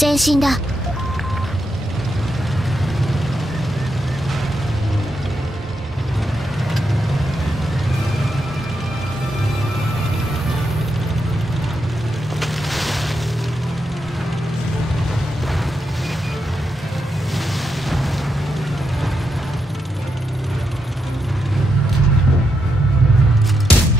前進だ。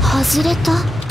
外れた？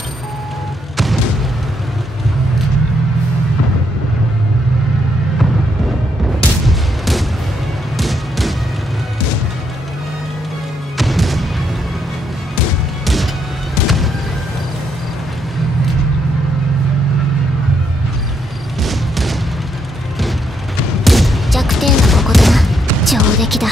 上出来だ。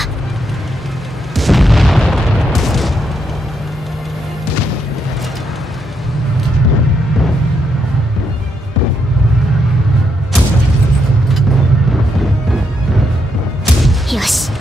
よし。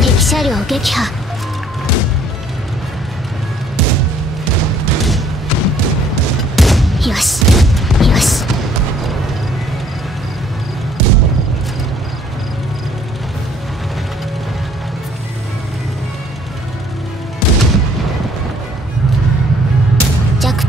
敵車両撃破。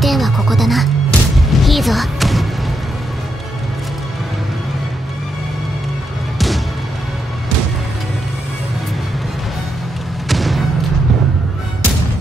点はここだな。いいぞ。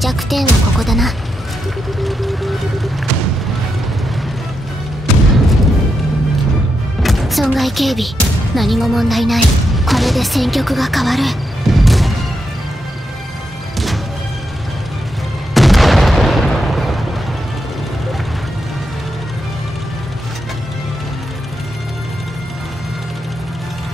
弱点はここだな。損害警備。何も問題ない。これで戦局が変わる。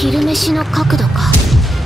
昼飯の角度か。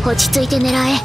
落ち着いて狙え。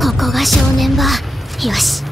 ここが正念場。よし。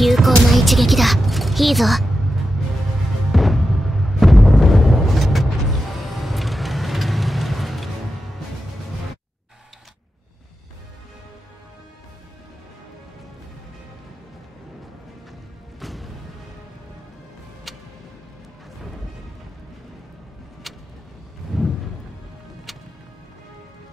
有効な一撃だ。いいぞ。